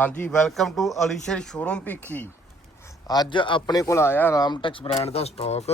ਹਾਂਜੀ welcome to Alishar showroom Bhikhi ਅੱਜ ਆਪਣੇ ਕੋਲ ਆਇਆ ਰਾਮਟੈਕਸ ਬ੍ਰਾਂਡ ਦਾ ਸਟਾਕ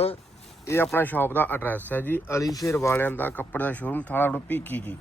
ਇਹ ਆਪਣਾ ਸ਼ਾਪ ਦਾ ਐਡਰੈਸ ਹੈ ਜੀ ਅਲੀਸ਼ੇਰ ਵਾਲਿਆਂ ਦਾ ਕੱਪੜੇ ਦਾ ਸ਼ੋਰੂਮ ਥਾਣਾ ਰੋਡ ਭੀਖੀ ਜੀ।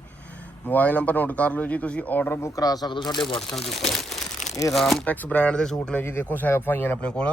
ਮੋਬਾਈਲ ਨੰਬਰ ਨੋਟ ਕਰ ਲਓ ਜੀ, ਤੁਸੀਂ ਆਰਡਰ ਬੁੱਕ ਕਰਾ ਸਕਦੇ ਹੋ ਸਾਡੇ WhatsApp ਦੇ ਉੱਪਰ। ਇਹ ਰਾਮਟੈਕਸ ਬ੍ਰਾਂਡ ਦੇ ਸੂਟ ਨੇ ਜੀ, ਦੇਖੋ ਸੈਲਫ ਆਈਆਂ ਨੇ ਆਪਣੇ ਕੋਲ।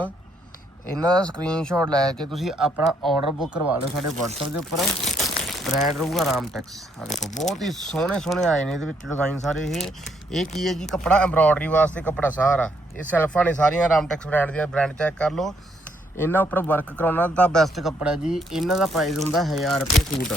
ਇਹਨਾਂ ਦਾ ਸਕਰੀਨਸ਼ਾਟ ਲੈ ਕੇ ਤੁਸੀਂ ਆਪਣਾ ਆਰਡਰ ਬੁੱਕ ਕਰਵਾ ਲਓ ਸਾਡੇ WhatsApp ਦੇ ਉੱਪਰ। ਬ੍ਰਾਂਡ ਰਹੂਗਾ ਰਾਮਟੈਕਸ ਆ ਦੇਖੋ, ਬਹੁਤ ਹੀ ਸੋਹਣੇ ਸੋਹਣੇ ਆਏ ਨੇ ਇਹਦੇ ਵਿੱਚ ਡਿਜ਼ਾਈਨ ਸਾਰੇ ਇਹ। ਇਹ ਕੀ ਹੈ ਜੀ? ਕੱਪੜਾ ਐਮਬ੍ਰੋਇਡਰੀ ਵਾਸਤੇ ਕੱਪੜਾ ਸਾਰਾ। ਇਹ ਸੈਲਫਾਂ ਨੇ ਸਾਰੀਆਂ ਰਾਮਟੈਕਸ ਬ੍ਰਾਂਡ ਦੀਆਂ ਬ੍ਰਾਂਡ ਚੈੱਕ ਕਰ ਲਓ। ਇਹਨਾਂ ਉੱਪਰ ਵਰਕ ਕਰਾਉਣਾ ਤਾਂ ਬੈਸਟ ਕੱਪੜਾ ਜੀ। ਇਹਨਾਂ ਦਾ ਪ੍ਰਾਈਸ ਹੁੰਦਾ 1000 ਰੁਪਏ ਸੂਟ।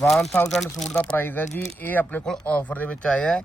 1000 ਸੂਟ ਦਾ ਪ੍ਰਾਈਸ ਹੈ ਜੀ। ਇਹ ਆਪਣੇ ਕੋਲ ਆਫਰ ਦੇ ਵਿੱਚ ਆਇਆ ਹੈ।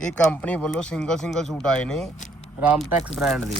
ਇਹ ਕੰਪਨੀ ਵੱਲੋਂ ਸਿੰਗਲ ਸਿੰਗਲ ਸੂਟ ਆਏ ਨੇ ਰਾਮਟੈਕਸ ਬ੍ਰਾਂਡ ਦੇ।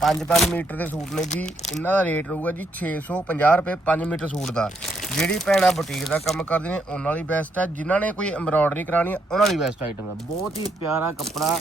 5-5 ਮੀਟਰ ਦੇ ਸੂਟ ਨੇ ਜੀ। ਇਹਨਾਂ ਦਾ ਰੇਟ ਰਹੂਗਾ ਜੀ 650 ਰੁਪਏ 5 ਮੀਟਰ ਸੂਟ ਦਾ। ਜਿਹੜੀ ਭੈਣਾ ਬੁਟੀਕ ਦਾ ਕੰਮ ਕਰਦੇ ਨੇ, ਉਹਨਾਂ ਲਈ ਬੈਸਟ ਹੈ ਜਿਨ੍ਹਾਂ ਨੇ ਕੋਈ ਐਮਬ੍ਰੋਇਡਰੀ ਕਰਾਣੀ ਹੈ ਉਹਨਾਂ ਲਈ ਬੈਸਟ ਆਈਟਮ ਹੈ ਬਹੁਤ ਹੀ ਪਿਆਰਾ ਕੱਪੜਾ,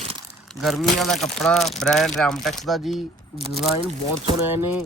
ਗਰਮੀਆਂ ਦਾ ਕੱਪੜਾ ਬ੍ਰਾਂਡ ਰਾਮਟੈਕਸ ਦਾ ਜੀ। ਡਿਜ਼ਾਈਨ ਬਹੁਤ ਸੋਹਣੇ ਆਏ ਨੇ।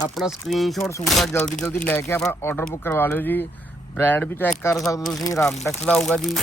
ਆਪਣਾ ਸਕਰੀਨਸ਼ਾਟ ਸੂਟ ਦਾ ਜਲਦੀ ਜਲਦੀ ਲੈ ਕੇ ਆਪਣਾ ਆਰਡਰ ਬੁੱਕ ਕਰਵਾ ਲਿਓ ਜੀ। ਬ੍ਰਾਂਡ ਵੀ ਚੈੱਕ ਕਰ ਸਕਦੇ ਹੋ ਤੁਸੀਂ ਰਾਮਟੈਕਸ ਦਾ ਆਊਗਾ ਜੀ।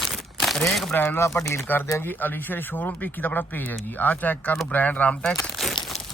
ਹਰੇਕ ਬ੍ਰਾਂਡ ਨਾਲ ਆਪਾਂ ਡੀਲ ਕਰਦੇ ਹਾਂ ਜੀ। ਅਲੀਸ਼ਰ ਸ਼ੋਰੂਮ ਭੀਖੀ ਦਾ ਆਪਣਾ ਪੇਜ ਹੈ ਜੀ। ਆਹ ਚੈੱਕ ਕਰ ਲਓ ਬ੍ਰਾਂਡ ਰਾਮਟੈਕਸ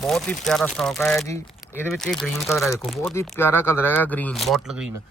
ਬਹੁਤ ਹੀ ਪਿਆਰਾ ਸਟਾਕ ਆਇਆ ਜੀ। ਇਹਦੇ ਵਿੱਚ ਇਹ ਗ੍ਰੀਨ ਕਲਰ ਹੈ ਦੇਖੋ। ਬਹੁਤ ਹੀ ਪਿਆਰਾ ਕਲਰ ਹੈਗਾ ਗ੍ਰੀਨ ਬੋਟਲ ਗ੍ਰੀਨ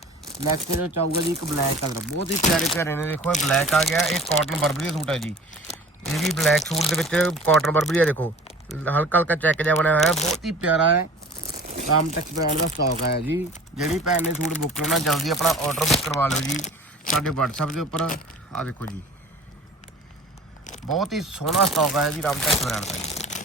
ਨੈਕਸਟ ਇਹਦੇ ਵਿੱਚ ਆਊਗਾ ਜੀ ਇੱਕ ਬਲੈਕ ਕਲਰ ਬਹੁਤ ਹੀ ਪਿਆਰੇ ਪਿਆਰੇ ਨੇ, ਦੇਖੋ ਇਹ ਬਲੈਕ ਆ ਗਿਆ, ਇਹ ਕਾਟਨ ਬਰਬਰੀ ਦਾ ਸੂਟ ਹੈ ਜੀ। ਇਹ ਵੀ ਬਲੈਕ ਸੂਟ ਦੇ ਵਿੱਚ ਕਾਟਨ ਬਰਬਰੀ ਹੈ ਦੇਖੋ। ਹਲਕਾ ਹਲਕਾ ਚੈੱਕ ਜਿਹਾ ਬਣਿਆ ਹੋਇਆ ਹੈ ਬਹੁਤ ਹੀ ਪਿਆਰਾ ਹੈ। ਰਾਮਟੈਕਸ ਬ੍ਰਾਂਡ ਦਾ ਸਟਾਕ ਆਇਆ ਜੀ। ਜਿਹੜੀ ਭੈਣ ਨੇ ਸੂਟ ਬੁੱਕ ਕਰਨਾ, ਜਲਦੀ ਆਪਣਾ ਆਰਡਰ ਬੁੱਕ ਕਰਵਾ ਲਓ ਜੀ, ਸਾਡੇ WhatsApp ਦੇ ਉੱਪਰ। ਆ ਦੇਖੋ ਜੀ। ਬਹੁਤ ਹੀ ਸੋਹਣਾ ਸਟਾਕ ਆਇਆ ਜੀ ਰਾਮਟੈਕਸ ਬ੍ਰਾਂਡ ਦਾ ਜੀ।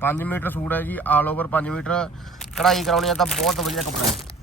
5 ਮੀਟਰ ਸੂਟ ਹੈ ਜੀ ਆਲ ਓਵਰ 5 ਮੀਟਰ। ਕਢਾਈ ਕਰਾਉਣੀ ਆ ਤਾਂ ਬਹੁਤ ਵਧੀਆ ਕੱਪੜਾ ਹੈ। ਆਹ ਦੇਖੋ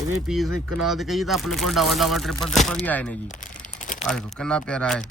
ਇਹਦੇ ਪੀਸ ਇੱਕ ਨਾਲ ਦੇ ਕਈ ਤਾਂ ਆਪਣੇ ਕੋਲ ਡਬਲ ਡਬਲ ਟ੍ਰਿਪਲ ਟ੍ਰਿਪਲ ਵੀ ਆਏ ਨੇ ਜੀ। ਆ ਦੇਖੋ, ਕਿੰਨਾ ਪਿਆਰਾ ਹੈ।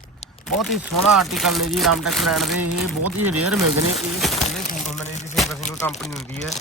ਬਹੁਤ ਹੀ ਸੋਹਣਾ ਆਰਟੀਕਲ ਨੇ ਜੀ, ਰਾਮਟੈਕ ਬ੍ਰਾਂਡ ਦੇ। ਇਹ ਬਹੁਤ ਹੀ ਰੇਅਰ ਮਿਲਦੇ ਨੇ। ਇਹ ਜਿਹੜੇ ਸੂਟ ਹੁੰਦੇ ਨੇ ਜੀ ਸਿੰਗਲ ਸਿੰਗਲ ਕੰਪਨੀ ਹੁੰਦੀ ਹੈ।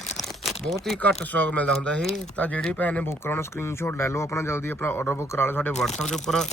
ਬਹੁਤ ਹੀ ਘੱਟ ਸਟਾਕ ਮਿਲਦਾ ਹੁੰਦਾ ਇਹ। ਤਾਂ ਜਿਹੜੀ ਭੈਣ ਨੇ ਬੁੱਕ ਕਰਾਉਣਾ ਸਕਰੀਨਸ਼ਾਟ ਲੈ ਲਓ ਆਪਣਾ, ਜਲਦੀ ਆਪਣਾ ਆਰਡਰ ਬੁੱਕ ਕਰਾ ਲਓ ਸਾਡੇ WhatsApp ਦੇ ਉੱਪਰ।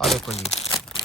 ਆ ਦੇਖੋ ਜੀ।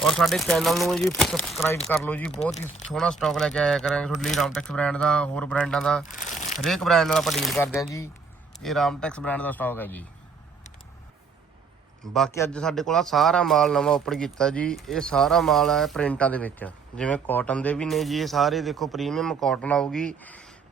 ਔਰ ਸਾਡੇ ਚੈਨਲ ਨੂੰ ਜੀ ਸਬਸਕ੍ਰਾਈਬ ਕਰ ਲਓ ਜੀ। ਬਹੁਤ ਹੀ ਸੋਹਣਾ ਸਟਾਕ ਲੈ ਕੇ ਆਇਆ ਕਰਾਂਗੇ ਤੁਹਾਡੇ ਲਈ ਰਾਮਟੈਕਸ ਬ੍ਰਾਂਡ ਦਾ, ਹੋਰ ਬ੍ਰਾਂਡਾਂ ਦਾ। ਹਰੇਕ ਬ੍ਰਾਂਡ ਨਾਲ ਆਪਾਂ ਡੀਲ ਕਰਦੇ ਹਾਂ ਜੀ। ਇਹ ਰਾਮਟੈਕਸ ਬ੍ਰਾਂਡ ਦਾ ਸਟਾਕ ਹੈ ਜੀ। ਬਾਕੀ ਅੱਜ ਸਾਡੇ ਕੋਲ ਆ ਸਾਰਾ ਮਾਲ ਨਵਾਂ ਓਪਨ ਕੀਤਾ ਜੀ। ਇਹ ਸਾਰਾ ਮਾਲ ਹੈ ਪ੍ਰਿੰਟਾਂ ਦੇ ਵਿੱਚ। ਜਿਵੇਂ ਕਾਟਨ ਦੇ ਵੀ ਨੇ ਜੀ, ਇਹ ਸਾਰੇ ਦੇਖੋ ਪ੍ਰੀਮੀਅਮ ਕਾਟਨ ਆਊਗੀ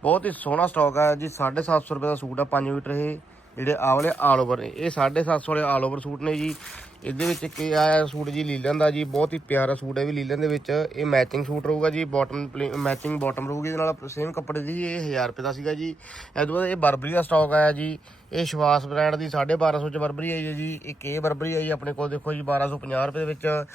ਬਹੁਤ ਹੀ ਸੋਹਣਾ ਸਟਾਕ ਆ ਜੀ। 750 ਰੁਪਏ ਦਾ ਸੂਟ ਆ 5 ਮੀਟਰ ਇਹ। ਜਿਹੜੇ ਆਹ ਵਾਲੇ ਆਲ ਓਵਰ ਨੇ। ਇਹ 750 ਵਾਲੇ ਆਲ ਓਵਰ ਸੂਟ ਨੇ ਜੀ। ਇਹਦੇ ਵਿੱਚ ਇੱਕ ਇਹ ਆਇਆ ਸੂਟ ਜੀ ਲੀਲਨ ਦਾ ਜੀ, ਬਹੁਤ ਹੀ ਪਿਆਰਾ ਸੂਟ ਹੈ ਵੀ ਲੀਲਨ ਦੇ ਵਿੱਚ। ਇਹ ਮੈਚਿੰਗ ਸੂਟ ਰਹੂਗਾ ਜੀ ਬਾਟਮ ਮੈਚਿੰਗ ਬਾਟਮ ਰਹੂਗੀ, ਇਹਦੇ ਨਾਲ ਸੇਮ ਕੱਪੜੇ ਦੀ ਇਹ 1000 ਰੁਪਏ ਦਾ ਸੀਗਾ ਜੀ। ਇਹ ਤੋਂ ਬਾਅਦ ਇਹ ਬਰਬਰੀ ਦਾ ਸਟਾਕ ਆਇਆ ਜੀ। ਇਹ ਸ਼ਵਾਸ ਬ੍ਰਾਂਡ ਦੀ 1250 ਚ ਬਰਬਰੀ ਆਈ ਹੈ ਜੀ। ਇੱਕ ਇਹ ਬਰਬਰੀ ਆਈ ਆਪਣੇ ਕੋਲ, ਦੇਖੋ ਜੀ 1250 ਰੁਪਏ ਦੇ ਵਿੱਚ।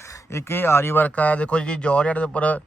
ਇੱਕ ਇਹ ਆਰੀ ਵਰਕ ਆਇਆ, ਦੇਖੋ ਜੀ ਜਾਰਜਟ ਦੇ ਉੱਪਰ।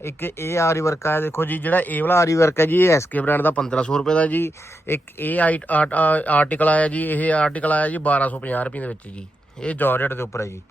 ਇੱਕ ਇਹ ਆਰੀ ਵਰਕ ਆਇਆ ਦੇਖੋ ਜੀ, ਜਿਹੜਾ ਇਹ ਵਾਲਾ ਆਰੀ ਵਰਕ ਹੈ ਜੀ, ਇਹ ਐਸਕੇ ਬ੍ਰਾਂਡ ਦਾ 1500 ਰੁਪਏ ਦਾ ਜੀ। ਇੱਕ ਇਹ ਆਰਟੀਕਲ ਆਇਆ ਜੀ, ਇਹ ਆਰਟੀਕਲ ਆਇਆ ਜੀ 1250 ਰੁਪਏ ਦੇ ਵਿੱਚ ਜੀ। ਇਹ ਜਾਰਜਟ ਦੇ ਉੱਪਰ ਹੈ ਜੀ।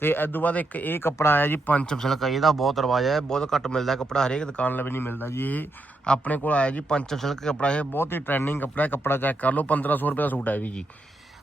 ਤੇ ਇਸ ਤੋਂ ਬਾਅਦ ਇੱਕ ਇਹ ਕੱਪੜਾ ਆਇਆ ਜੀ ਪੰਚਮ ਸਿਲਕ ਇਹਦਾ ਬਹੁਤ ਰਿਵਾਜ ਹੈ, ਬਹੁਤ ਘੱਟ ਮਿਲਦਾ ਕੱਪੜਾ, ਹਰੇਕ ਦੁਕਾਨ ਲਈ ਨਹੀਂ ਮਿਲਦਾ ਜੀ ਇਹ। ਆਪਣੇ ਕੋਲ ਆਇਆ ਜੀ ਪੰਚਮ ਸਿਲਕ ਕੱਪੜਾ, ਇਹ ਬਹੁਤ ਹੀ ਟ੍ਰੈਂਡਿੰਗ ਕੱਪੜਾ ਹੈ, ਕੱਪੜਾ ਚੈੱਕ ਕਰ ਲਓ 1500 ਰੁਪਏ ਦਾ ਸੂਟ ਹੈ ਵੀ ਜੀ।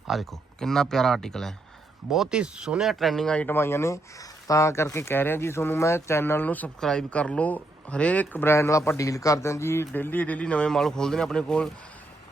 ਆ ਦੇਖੋ, ਕਿੰਨਾ ਪਿਆਰਾ ਆਰਟੀਕਲ ਹੈ। ਬਹੁਤ ਹੀ ਸੋਹਣੀਆਂ ਟ੍ਰੈਂਡਿੰਗ ਆਈਟਮ ਆਈਆਂ ਨੇ। ਤਾਂ ਕਰਕੇ ਕਹਿ ਰਿਹਾ ਜੀ, ਤੁਹਾਨੂੰ ਮੈਂ ਚੈਨਲ ਨੂੰ ਸਬਸਕ੍ਰਾਈਬ ਕਰ ਲਓ। ਹਰੇਕ ਬ੍ਰਾਂਡ ਨਾਲ ਆਪਾਂ ਡੀਲ ਕਰਦੇ ਹਾਂ ਜੀ। ਡੇਲੀ ਡੇਲੀ ਨਵੇਂ ਮਾਲ ਖੋਲਦੇ ਨੇ ਆਪਣੇ ਕੋਲ।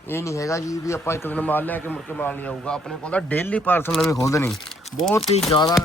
ਇਹ ਨਹੀਂ ਹੈਗਾ ਜੀ ਵੀ ਆਪਾਂ ਇੱਕ ਦਿਨ ਮਾਲ ਲੈ ਕੇ ਮੁੜ ਕੇ ਮਾਲ ਨਹੀਂ ਆਊਗਾ। ਆਪਣੇ ਕੋਲ ਤਾਂ ਡੇਲੀ ਪਾਰਸਲ ਨਵੇਂ ਖੋਲਦੇ ਨੇ। ਬਹੁਤ ਹੀ ਜ਼ਿਆਦਾ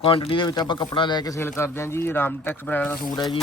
ਕੁਆਂਟੀਟੀ ਦੇ ਵਿੱਚ ਆਪਾਂ ਕੱਪੜਾ ਲੈ ਕੇ ਸੇਲ ਕਰਦੇ ਹਾਂ ਜੀ। ਰਾਮਟੈਕਸ ਬ੍ਰਾਂਡ ਦਾ ਸੂਟ ਹੈ ਜੀ।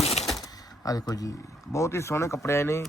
ਆ ਦੇਖੋ ਜੀ, ਬਹੁਤ ਹੀ ਸੋਹਣੇ ਕੱਪੜੇ ਆਏ ਨੇ।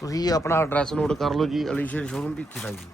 ਤੁਸੀਂ ਆਪਣਾ ਐਡਰੈਸ ਨੋਟ ਕਰ ਲਓ ਜੀ। ਅਲੀਸ਼ੇਰ ਸ਼ੋਰੂਮ ਭੀਖੀ ਦਾ ਜੀ।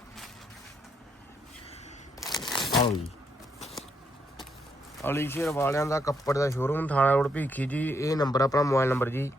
ਆਓ ਜੀ। ਅਲੀਸ਼ਰ ਵਾਲਿਆਂ ਦਾ ਕੱਪੜੇ ਦਾ ਸ਼ੋਰੂਮ ਥਾਣਾ ਰੋਡ ਭੀਖੀ ਜੀ, ਇਹ ਨੰਬਰ ਆਪਣਾ ਮੋਬਾਈਲ ਨੰਬਰ ਜੀ।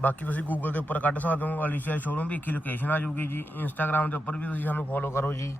ਬਾਕੀ ਤੁਸੀਂ ਗੂਗਲ ਦੇ ਉੱਪਰ ਕੱਢ ਸਕਦੇ ਹੋ ਅਲੀਸ਼ੇਰ ਸ਼ੋਰੂਮ ਭੀਖੀ ਲੋਕੇਸ਼ਨ ਆ ਜੂਗੀ ਜੀ। ਇੰਸਟਾਗ੍ਰam ਦੇ ਉੱਪਰ ਵੀ ਤੁਸੀਂ ਸਾਨੂੰ ਫੋਲੋ ਕਰੋ ਜੀ।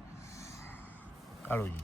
ਆਲੋ ਜੀ।